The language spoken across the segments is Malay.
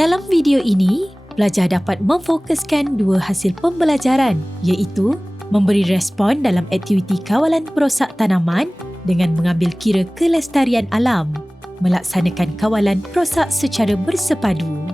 Dalam video ini, pelajar dapat memfokuskan dua hasil pembelajaran iaitu memberi respon dalam aktiviti kawalan perosak tanaman dengan mengambil kira kelestarian alam, melaksanakan kawalan perosak secara bersepadu.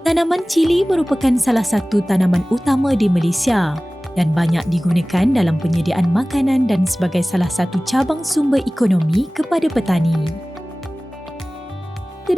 Tanaman cili merupakan salah satu tanaman utama di Malaysia dan banyak digunakan dalam penyediaan makanan dan sebagai salah satu cabang sumber ekonomi kepada petani.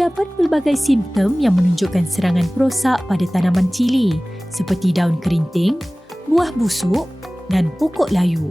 Terdapat pelbagai simptom yang menunjukkan serangan perosak pada tanaman cili seperti daun kerinting, buah busuk dan pokok layu.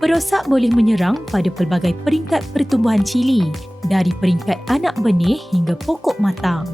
Perosak boleh menyerang pada pelbagai peringkat pertumbuhan cili dari peringkat anak benih hingga pokok matang.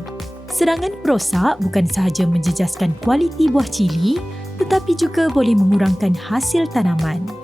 Serangan perosak bukan sahaja menjejaskan kualiti buah cili tetapi juga boleh mengurangkan hasil tanaman.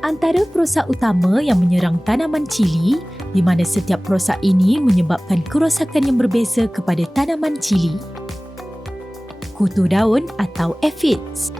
Antara perosak utama yang menyerang tanaman cili di mana setiap perosak ini menyebabkan kerosakan yang berbeza kepada tanaman cili. Kutu daun atau aphids.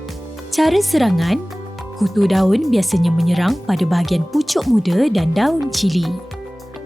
Cara serangan, kutu daun biasanya menyerang pada bahagian pucuk muda dan daun cili.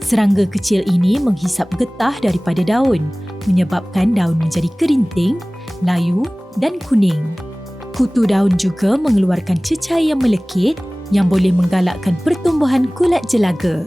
Serangga kecil ini menghisap getah daripada daun, menyebabkan daun menjadi kerinting layu dan kuning. Kutu daun juga mengeluarkan cecair yang melekit yang boleh menggalakkan pertumbuhan kulat jelaga.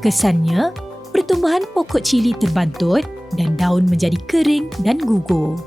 Kesannya, pertumbuhan pokok cili terbantut dan daun menjadi kering dan gugur.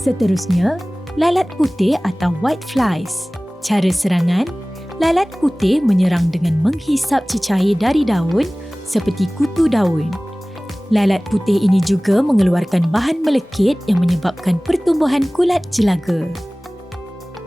Seterusnya, lalat putih atau white flies. Cara serangan, lalat putih menyerang dengan menghisap cecair dari daun seperti kutu daun. Lalat putih ini juga mengeluarkan bahan melekit yang menyebabkan pertumbuhan kulat jelaga.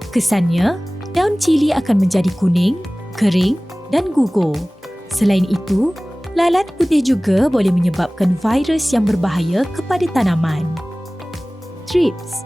Kesannya, daun cili akan menjadi kuning, kering dan gugur. Selain itu, lalat putih juga boleh menyebabkan virus yang berbahaya kepada tanaman. Trips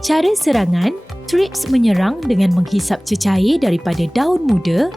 Cara serangan, trips menyerang dengan menghisap cecair daripada daun muda,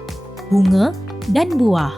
bunga dan buah.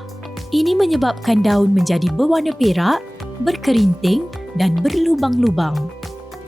Ini menyebabkan daun menjadi berwarna perak berkerinting dan berlubang-lubang.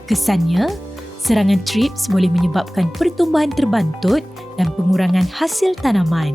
Kesannya, serangan trips boleh menyebabkan pertumbuhan terbantut dan pengurangan hasil tanaman.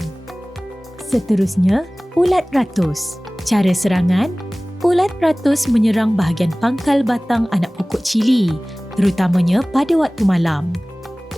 Seterusnya, ulat ratus. Cara serangan, ulat ratus menyerang bahagian pangkal batang anak pokok cili, terutamanya pada waktu malam.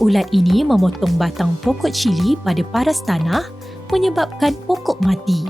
Ulat ini memotong batang pokok cili pada paras tanah menyebabkan pokok mati.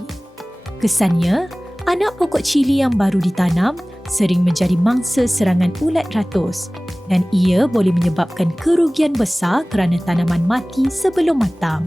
Kesannya, anak pokok cili yang baru ditanam sering menjadi mangsa serangan ulat ratus dan ia boleh menyebabkan kerugian besar kerana tanaman mati sebelum matang.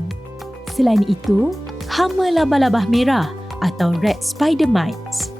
Selain itu, hama labah-labah merah atau red spider mites.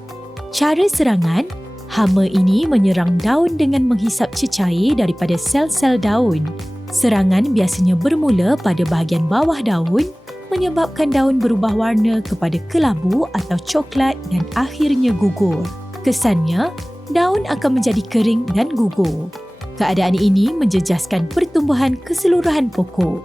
Cara serangan, hama ini menyerang daun dengan menghisap cecair daripada sel-sel daun. Serangan biasanya bermula pada bahagian bawah daun menyebabkan daun berubah warna kepada kelabu atau coklat dan akhirnya gugur. Kesannya, daun akan menjadi kering dan gugur. Keadaan ini menjejaskan pertumbuhan keseluruhan pokok.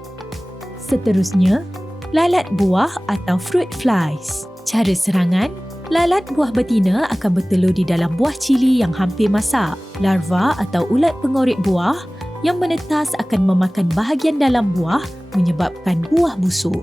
Seterusnya, lalat buah atau fruit flies. Cara serangan, lalat buah betina akan bertelur di dalam buah cili yang hampir masak. Larva atau ulat pengorek buah yang menetas akan memakan bahagian dalam buah menyebabkan buah busuk.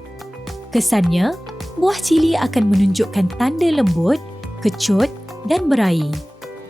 Kesannya, buah cili akan menunjukkan tanda lembut, kecut dan berair.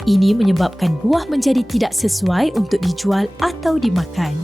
Ini menyebabkan buah menjadi tidak sesuai untuk dijual atau dimakan.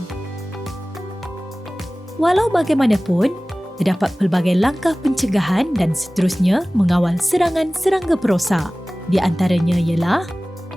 Walau bagaimanapun, terdapat pelbagai langkah pencegahan dan seterusnya mengawal serangan serangga perosak. Di antaranya ialah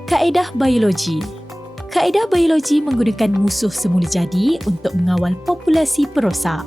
kaedah biologi. Kaedah biologi menggunakan musuh semula jadi untuk mengawal populasi perosak.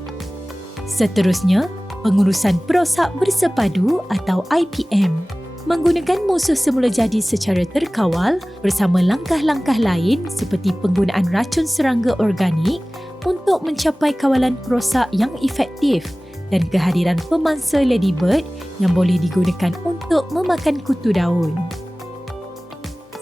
Seterusnya, pengurusan perosak bersepadu atau IPM menggunakan musuh semula jadi secara terkawal bersama langkah-langkah lain seperti penggunaan racun serangga organik untuk mencapai kawalan perosak yang efektif dan kehadiran pemangsa ladybird yang boleh digunakan untuk memakan kutu daun.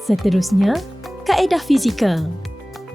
Seterusnya, kaedah fizikal.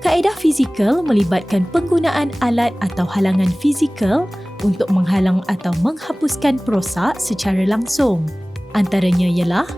Kaedah fizikal melibatkan penggunaan alat atau halangan fizikal untuk menghalang atau menghapuskan perosak secara langsung. Antaranya ialah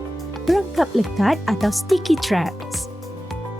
perangkap lekat atau sticky traps.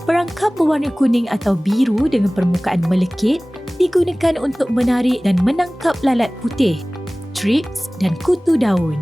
Perangkap berwarna kuning atau biru dengan permukaan melekit digunakan untuk menarik dan menangkap lalat putih, trips dan kutu daun.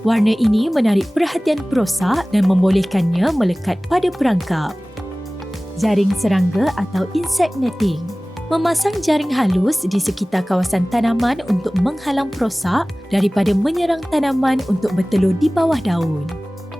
Warna ini menarik perhatian perosak dan membolehkannya melekat pada perangkap. Jaring serangga atau insect netting. Memasang jaring halus di sekitar kawasan tanaman untuk menghalang perosak daripada menyerang tanaman untuk bertelur di bawah daun.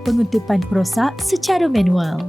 Pengutupan perosak secara manual.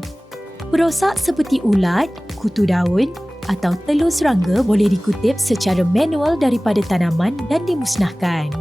Perosak seperti ulat, kutu daun atau telur serangga boleh dikutip secara manual daripada tanaman dan dimusnahkan.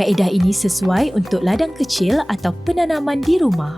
Kaedah ini sesuai untuk ladang kecil atau penanaman di rumah.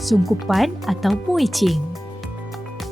Sungkupan atau mulching.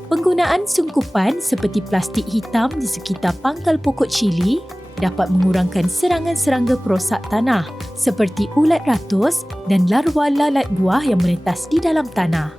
Penggunaan sungkupan seperti plastik hitam di sekitar pangkal pokok cili dapat mengurangkan serangan serangga perosak tanah seperti ulat ratus dan larva lalat buah yang menetas di dalam tanah.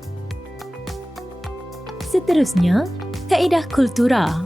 Seterusnya, kaedah kultura.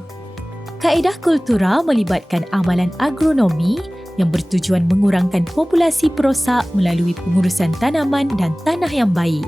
Kaedah kultura melibatkan amalan agronomi yang bertujuan mengurangkan populasi perosak melalui pengurusan tanaman dan tanah yang baik.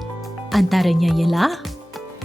Antaranya ialah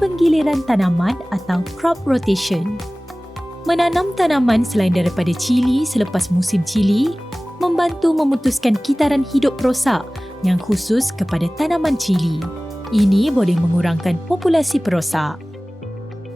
penggiliran tanaman atau crop rotation. Menanam tanaman selain daripada cili selepas musim cili membantu memutuskan kitaran hidup perosak yang khusus kepada tanaman cili. Ini boleh mengurangkan populasi perosak.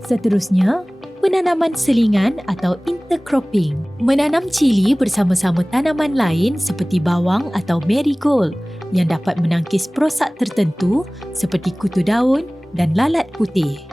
Seterusnya, penanaman selingan atau intercropping. Menanam cili bersama-sama tanaman lain seperti bawang atau marigold yang dapat menangkis perosak tertentu seperti kutu daun dan lalat putih.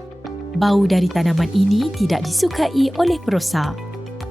Bau dari tanaman ini tidak disukai oleh perosak.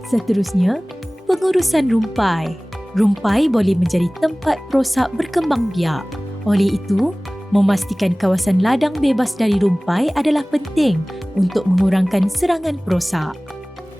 Seterusnya, pengurusan rumpai. Rumpai boleh menjadi tempat perosak berkembang biak. Oleh itu, memastikan kawasan ladang bebas dari rumpai adalah penting untuk mengurangkan serangan perosak.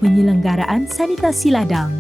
Penyelenggaraan sanitasi ladang.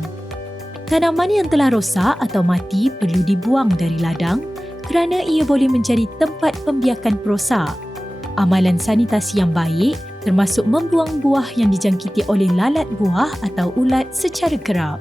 Tanaman yang telah rosak atau mati perlu dibuang dari ladang kerana ia boleh menjadi tempat pembiakan perosak amalan sanitasi yang baik termasuk membuang buah yang dijangkiti oleh lalat buah atau ulat secara kerap.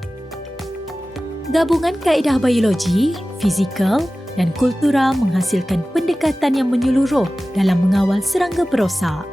Gabungan kaedah biologi, fizikal dan kultura menghasilkan pendekatan yang menyeluruh dalam mengawal serangga perosak.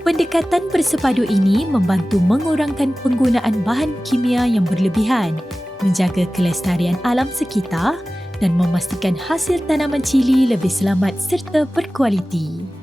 Pendekatan bersepadu ini membantu mengurangkan penggunaan bahan kimia yang berlebihan, menjaga kelestarian alam sekitar dan memastikan hasil tanaman cili lebih selamat serta berkualiti.